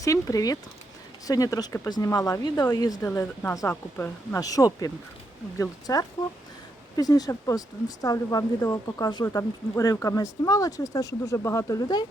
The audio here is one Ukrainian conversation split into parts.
Всім привіт! Сьогодні трошки познімала відео, їздили на закупи на шопінг в Білу церкву. Пізніше вставлю вам відео, покажу. Там уривками знімала через те, що дуже багато людей.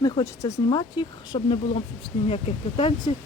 Не хочеться знімати їх, щоб не було ніяких претензій.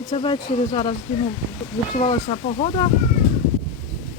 І це ввечері зараз зніму. Зіпсувалася погода.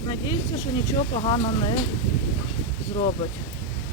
Надіюся, що нічого поганого не зробить.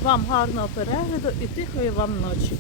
Вам гарного перегляду і тихої вам ночі.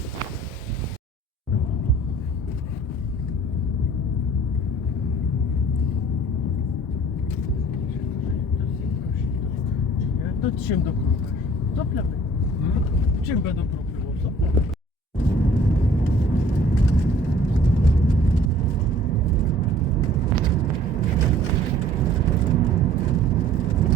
Czym doprówkasz? Do plamy. Hmm? Czym będą próbować?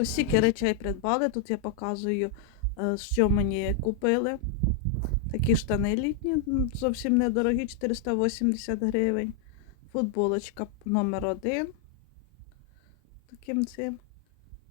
Ось стільки речей придбали. Тут я показую, е, що мені купили. Такі штани літні, зовсім недорогі, 480 гривень. Футболочка номер один. Таким цим.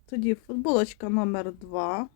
Тоді футболочка номер два.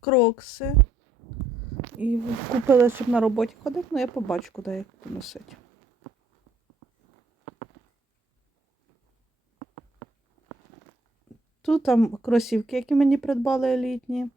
Крокси. І купила, щоб на роботі ходити, ну я побачу, куди їх носити. Тут там кросівки, які мені придбали елітні.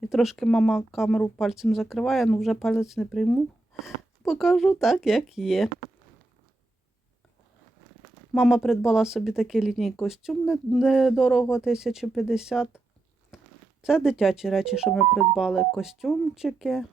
І трошки мама камеру пальцем закриває, ну вже палець не прийму. Покажу так, як є. Мама придбала собі такий літній костюм недорого, 1050. Це дитячі речі, що ми придбали. Костюмчики,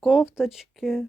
кофточки,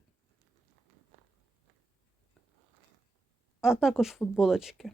а також футболочки.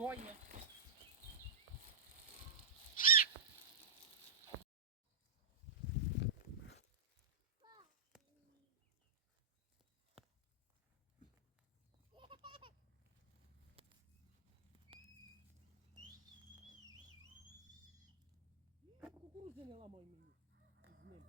Своє. Кукурузи не ламай мені з ним.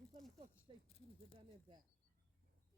Ну там хто ж цей кукурузи де не де.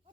А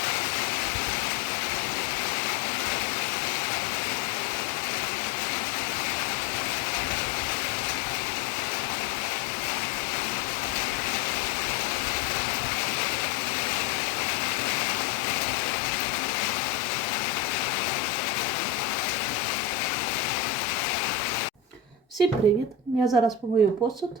Всім привіт! Я зараз помию посуд.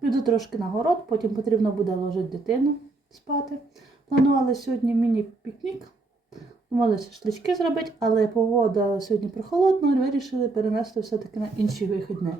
Піду трошки на город, потім потрібно буде ложити дитину спати. Планували сьогодні міні-пікнік. Думали шашлички зробити, але погода сьогодні прохолодна, і вирішили перенести все-таки на інші вихідні.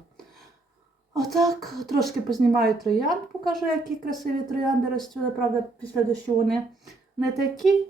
Отак, трошки познімаю троян, покажу, які красиві троянди розцвіли. Правда, після дощу вони не такі,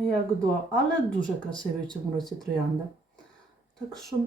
як до, але дуже красиві в цьому році троянди. Так що,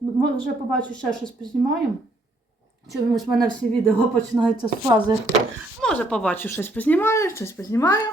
може, побачу ще щось познімаю. Чомусь в мене всі відео починаються з фрази. Може, побачу щось познімаю, щось познімаю.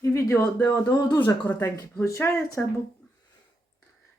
І відео дуже коротеньке виходить, бо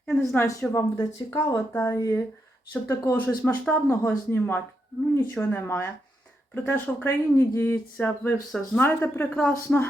я не знаю, що вам буде цікаво, та і щоб такого щось масштабного знімати, ну нічого немає. Про те, що в країні діється, ви все знаєте прекрасно.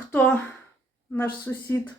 Хто наш сусід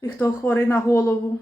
і хто хворий на голову,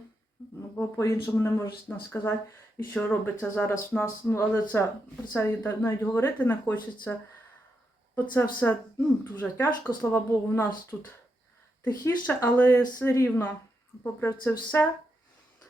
бо по-іншому не можна сказати, і що робиться зараз в нас. Ну, але це про це навіть говорити не хочеться. Бо це все ну, дуже тяжко, слава Богу, в нас тут тихіше, але все рівно, попри це все,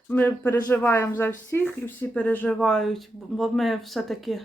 ми переживаємо за всіх і всі переживають, бо ми все-таки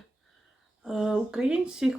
е, українці,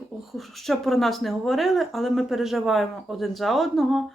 що про нас не говорили, але ми переживаємо один за одного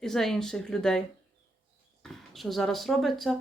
і за інших людей. Що зараз робиться?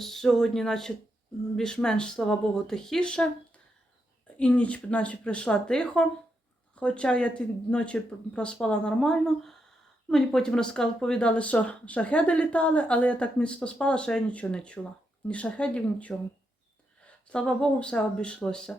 Сьогодні, наче більш-менш, слава Богу, тихіше, і ніч, наче прийшла тихо. Хоча я ті ночі проспала нормально. Мені потім розповідали, що шахеди літали, але я так міцно спала, що я нічого не чула. Ні шахедів, нічого. Слава Богу, все обійшлося.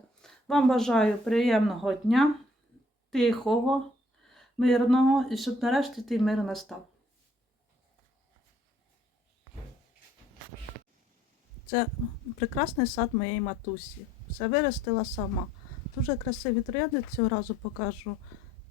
Вам бажаю приємного дня, тихого, мирного і щоб нарешті той мир настав. Це прекрасний сад моєї матусі. Все виростила сама. Дуже красиві троянди цього разу покажу.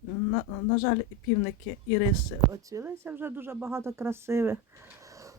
На, на жаль, півники і риси оцвілися вже дуже багато красивих.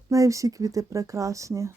Ну і всі квіти прекрасні.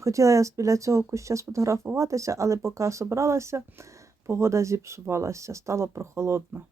Хотіла я біля цього куща сфотографуватися, але поки собралася, погода зіпсувалася, стало прохолодно.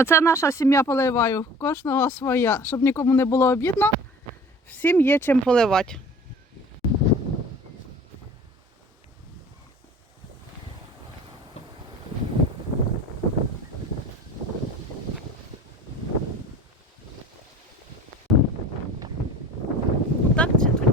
Оце наша сім'я поливаю. Кожного своя. Щоб нікому не було обідно, всім є чим поливати.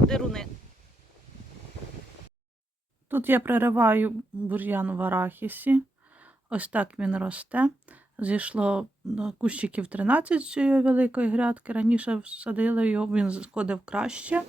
дируни. Тут я прориваю бур'ян в арахісі. Ось так він росте. Зійшло кущиків 13 з цієї великої грядки. Раніше всадили його, він сходив краще.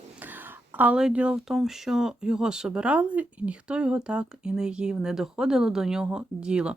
Але діло в тому, що його собирали, і ніхто його так і не їв, не доходило до нього діло.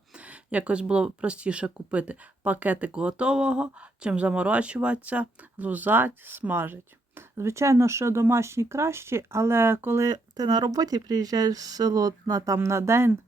Якось було простіше купити пакетик готового, чим заморочуватися, лузать, смажить. Звичайно, що домашні кращі, але коли ти на роботі приїжджаєш в село на, там, на день,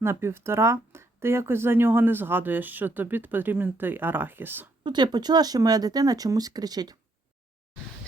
на півтора, ти якось за нього не згадуєш, що тобі потрібен той арахіс. Тут я почула, що моя дитина чомусь кричить.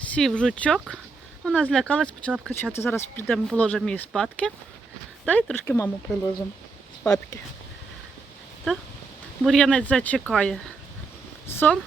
Сів жучок, вона злякалась, почала кричати. Зараз підемо положимо її спадки. Дай трошки маму приложимо спадки. Та бур'янець зачекає. Сон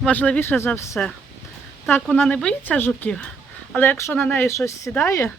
важливіше за все. Так, вона не боїться жуків, але якщо на неї щось сідає,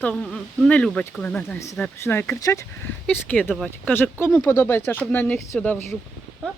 то не любить, коли на неї сюди починає кричати і скидувати. Каже, кому подобається, щоб на них сюди в жук? А?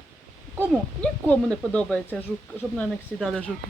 Кому? Нікому не подобається жук, щоб на них сідали жуки.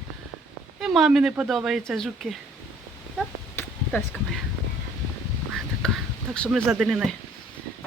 І мамі не подобаються жуки. Так? Таська моя. Така. Так що ми за Деліною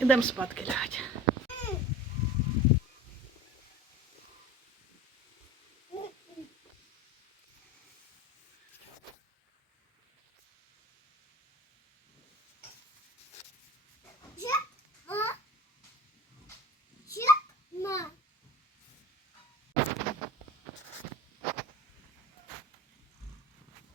йдемо спадки лягати.